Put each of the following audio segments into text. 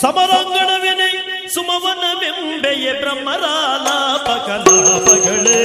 ಸಮರಾಂಗಣವೆನೆ ಸುಮವನ ಬೆಂಬೆಯ ಬ್ರಹ್ಮರಾಲಾಪ ಕಲಾಪಗಳೇ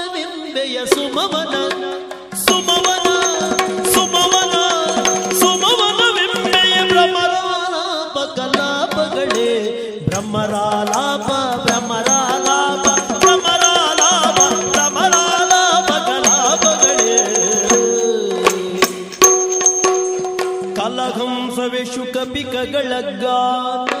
ಬಸವೇಶು ಕಪಿಕಗಳ ಗಾನ.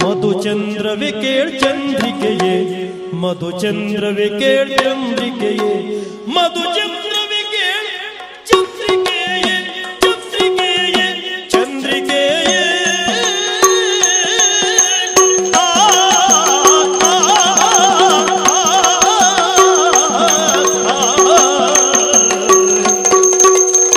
மதுச்சந்திரவே கேள் சந்திரிகையே மதுச்சந்திரவே கேள் சந்திரிகையே மது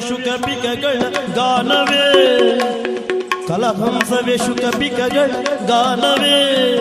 Chouka pika gueule, gana me. Kala, comme vous pika gueule, gana me.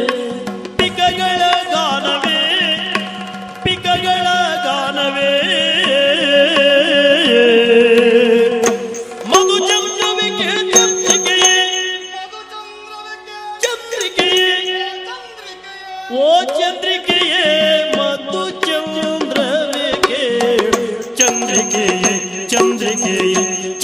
चंद्र के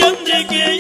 चंद्र के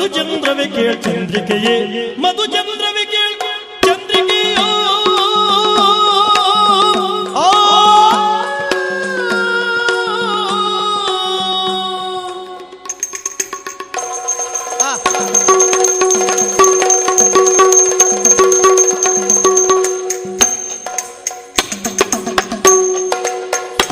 मधुचंद्र विकेल चंद्रिके मधुचंद्र विकेल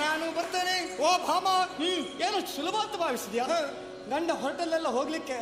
ನಾನು ಬರ್ತೇನೆ. ಓ ಭಾಮ ಏನು ಸುಲಭ ಅಂತ ಭಾವಿಸಿದ್ಯಾ? ಗಂಡ ಹೊರಟಲ್ಲೆಲ್ಲ ಹೋಗ್ಲಿಕ್ಕೆ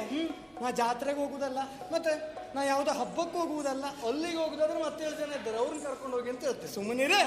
ನಾ ಜಾತ್ರೆಗೆ ಹೋಗುದಲ್ಲ. ಮತ್ತೆ ನಾ ಯಾವುದೋ ಹಬ್ಬಕ್ಕೆ ಹೋಗುವುದಲ್ಲ ಅಲ್ಲಿಗೆ ಹೋಗುದಾದ್ರೆ ಮತ್ತೆ ಏಳು ಜನ ಇದ್ದಾರೆ ಅವ್ರನ್ನ ಕರ್ಕೊಂಡು ಹೋಗಿ ಅಂತ ಹೇಳ್ತೇನೆ. ಸುಮ್ಮನಿರೇ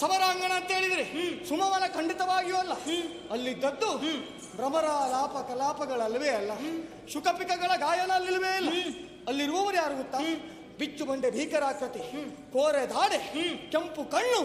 ಸಮರಾಂಗಣ ಅಂತ ಹೇಳಿದ್ರಿ. ಸುಮವನ ಖಂಡಿತವಾಗಿಯೂ ಅಲ್ಲ. ಅಲ್ಲಿದ್ದದ್ದು ಭ್ರಮರ ಲಾಪ ಕಲಾಪಗಳಲ್ವೇ ಅಲ್ಲ. ಶುಕಪಿಕಗಳ ಗಾಯನ ಅಲ್ಲಿಲ್ವೇ ಇಲ್ಲ ಅಲ್ಲಿರುವವರು ಯಾರು ಗೊತ್ತಾ? ಬಿಚ್ಚು ಬಂಡೆ ಭೀಕರಾಕೃತಿ ಕೋರೆ ದಾಡೆ ಕೆಂಪು ಕಣ್ಣು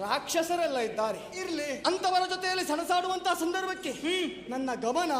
ರಾಕ್ಷಸರೆಲ್ಲ ಇದ್ದಾರೆ. ಇರ್ಲಿ. ಅಂತವರ ಜೊತೆಯಲ್ಲಿ ಸಣಸಾಡುವಂತಹ ಸಂದರ್ಭಕ್ಕೆ ನನ್ನ ಗಮನ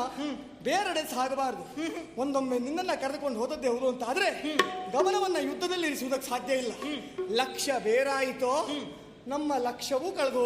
ಬೇರೆಡೆ ಸಾಗಬಾರದು. ಒಂದೊಮ್ಮೆ ನಿನ್ನನ್ನ ಕರೆದುಕೊಂಡು ಹೋದದ್ದೇ ಹೌದು ಅಂತ ಆದ್ರೆ ಗಮನವನ್ನ ಯುದ್ಧದಲ್ಲಿ ಇರಿಸುವುದಕ್ಕೆ ಸಾಧ್ಯ ಇಲ್ಲ. ಲಕ್ಷ್ಯ ಬೇರಾಯಿತೋ ನಮ್ಮ ಲಕ್ಷ್ಯವೂ ಕಳೆದು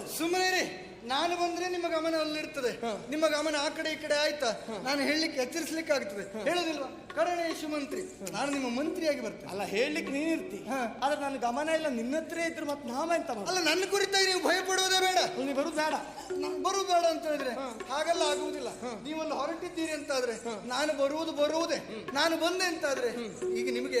ಸುಮ್ಮನೆ. ನಾನು ಬಂದ್ರೆ ನಿಮ್ಮ ಗಮನ ಅಲ್ಲಿರ್ತದೆ. ನಿಮ್ಮ ಗಮನ ಆ ಕಡೆ ಈ ಕಡೆ ಆಯ್ತಾ? ನಾನು ಹೇಳಲಿಕ್ಕೆ ಎಚ್ಚರಿಸ್ಲಿಕ್ಕೆ ಆಗ್ತದೆ ಹೇಳೋದಿಲ್ವಾ? ಕರಣೇಶು ಮಂತ್ರಿ. ನಾನು ನಿಮ್ಮ ಮಂತ್ರಿಯಾಗಿ ಬರ್ತೇನೆ. ಅಲ್ಲ ಹೇಳಲಿಕ್ಕೆ ನೀನಿರ್ತಿ ಆದ್ರೆ ನನ್ನ ಗಮನ ಇಲ್ಲ ನಿನ್ನ ಹತ್ರ ಇದ್ರೆ ಮತ್ತೆ ನಾಮ ಎಂತ ಅಲ್ಲ ನನ್ನ ಕುರಿತಾಗಿ ನೀವು ಭಯ ಪಡುವುದೇ ಬೇಡ. ನೀವು ಬರುದು ಬೇಡ. ನಾನು ಬರುದು ಬೇಡ ಅಂತ ಹೇಳಿದ್ರೆ ಹಾಗೆಲ್ಲ ಆಗುವುದಿಲ್ಲ. ನೀವಲ್ಲಿ ಹೊರಟಿದ್ದೀರಿ ಅಂತಾದ್ರೆ ನಾನು ಬರುವುದು ಬರುವುದೇ. ನಾನು ಬಂದೆ ಅಂತಾದ್ರೆ ಈಗ ನಿಮಗೆ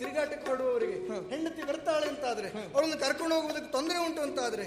ತಿರುಗಾಟಕ್ಕೆ ಹೊರಡುವವರಿಗೆ ಹೆಂಡತಿ ಬರ್ತಾಳೆ ಅಂತಾದ್ರೆ ಅವಳನ್ನು ಕರ್ಕೊಂಡು ಹೋಗುವುದಕ್ಕೆ ತೊಂದರೆ ಉಂಟು ಅಂತಾದ್ರೆ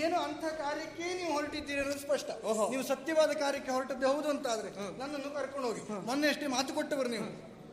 ಏನು ಅಂತ ಕಾರ್ಯಕ್ಕೆ ನೀವು ಹೊರಟಿದ್ದೀರಿ ಅನ್ನೋದು ಸ್ಪಷ್ಟ. ನೀವು ಸತ್ಯವಾದ ಕಾರ್ಯಕ್ಕೆ ಹೊರಟದ್ದು ಹೌದು ಅಂತಾದ್ರೆ ನನ್ನನ್ನು ಕರ್ಕೊಂಡು ಹೋಗಿ. ಮೊನ್ನೆ ಅಷ್ಟೇ ಮಾತು ಕೊಟ್ಟವರು ನೀವು.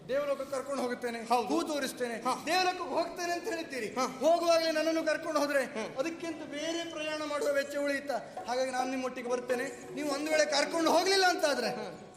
ದೇವಲೋಕಕ್ಕೆ ಕರ್ಕೊಂಡು ಹೋಗುತ್ತೇನೆ ಹೂ ತೋರಿಸ್ತೇನೆ ದೇವಲೋಕಕ್ಕೆ ಹೋಗ್ತೇನೆ ಅಂತ ಹೇಳಿದ್ದೀರಿ. ಹೋಗುವಾಗಲೇ ನನ್ನನ್ನು ಕರ್ಕೊಂಡು ಹೋದ್ರೆ ಅದಕ್ಕಿಂತ ಬೇರೆ ಪ್ರಯಾಣ ಮಾಡುವ ವೆಚ್ಚ ಉಳಿಯುತ್ತ? ಹಾಗಾಗಿ ನಾನು ನಿಮ್ಮೊಟ್ಟಿಗೆ ಬರ್ತೇನೆ. ನೀವು ಒಂದು ವೇಳೆ ಕರ್ಕೊಂಡು ಹೋಗ್ಲಿಲ್ಲ ಅಂತ ಆದ್ರೆ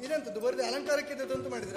ಇದೆಂತದ್ದು ಬರದೆ ಅಲಂಕಾರಕ್ಕೆ ಅಂತ ಮಾಡಿದ್ರೆ.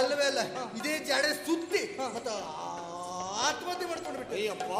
ಅಲ್ಲವೇ ಅಲ್ಲ ಇದೇ ಜಾಡೆ ಸುತ್ತಿ ಮತ್ತ ಆತ್ಮಹತ್ಯೆ ಮಾಡ್ಕೊಂಡು ಬಿಟ್ಟೆ ಅಯ್ಯಪ್ಪ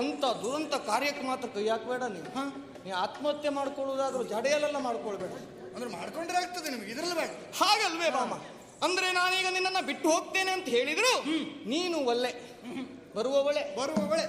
ಅಂತ ದುರಂತ ಕಾರ್ಯಕ್ಕೆ ಮಾತ್ರ ಕೈ ಹಾಕ್ಬೇಡ ಹಾಂ. ನೀ ಆತ್ಮಹತ್ಯೆ ಮಾಡ್ಕೊಳ್ಳೋದಾದ್ರೂ ಜಡೆಯಲ್ಲೆಲ್ಲ ಮಾಡ್ಕೊಳ್ಬೇಡ. ಅಂದ್ರೆ ಮಾಡ್ಕೊಂಡ್ರೆ ಆಗ್ತದೆ ನಿಮಗೆ ಇದ್ರಲ್ಲಿ ಬೇಡ. ಹಾಗಲ್ವೇ ಬಾಮ ಅಂದ್ರೆ ನಾನೀಗ ನಿನ್ನನ್ನ ಬಿಟ್ಟು ಹೋಗ್ತೇನೆ ಅಂತ ಹೇಳಿದ್ರು? ನೀನು ಒಳ್ಳೆ. ಬರುವವಳೆ ಬರುವವಳೆ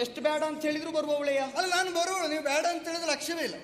ಎಷ್ಟು ಬೇಡ ಅಂತ ಹೇಳಿದ್ರು ಬರುವವಳೆಯ ಅಲ್ಲ ನಾನು ಬರುವಳು ನೀವು ಬೇಡ ಅಂತ ಹೇಳಿದ್ರೆ ಲಕ್ಷ್ಯವೇ ಇಲ್ಲ.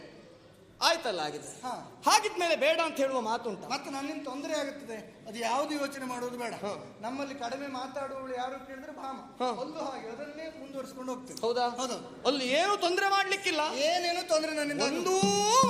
ಆಯ್ತಲ್ಲ ಆಗಿದೆ ಹಾ. ಹಾಗಿದ್ಮೇಲೆ ಬೇಡ ಅಂತ ಹೇಳುವ ಮಾತುಂಟ? ಮತ್ತೆ ನನ್ನಿಂದ ತೊಂದರೆ ಆಗುತ್ತದೆ. ಅದು ಯಾವ್ದು ಯೋಚನೆ ಮಾಡೋದು ಬೇಡ. ನಮ್ಮಲ್ಲಿ ಕಡಿಮೆ ಮಾತಾಡುವವಳು ಯಾರು ಕೇಳಿದ್ರೆ ಭಾಮ. ಒಂದು ಹಾಗೆ ಅದನ್ನೇ ಮುಂದುವರಿಸಿಕೊಂಡು ಹೋಗ್ತೇವೆ ಹೌದಾ? ಹೌದು. ಅಲ್ಲಿ ಏನು ತೊಂದರೆ ಮಾಡ್ಲಿಕ್ಕಿಲ್ಲ? ಏನೇನು ತೊಂದರೆ ನನ್ನಿಂದ ಒಂದೂ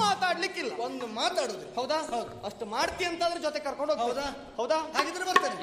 ಮಾತಾಡ್ಲಿಕ್ಕಿಲ್ಲ. ಒಂದು ಮಾತಾಡುದು ಹೌದಾ? ಅಷ್ಟು ಮಾಡ್ತಿ ಅಂತಾದ್ರೆ ಜೊತೆ ಕರ್ಕೊಂಡು ಹೋಗ್ತಾ ಹೌದಾ? ಹೌದಾ? ಹಾಗಿದ್ರೆ ಬರ್ತೇನೆ.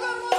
ಗಂಡು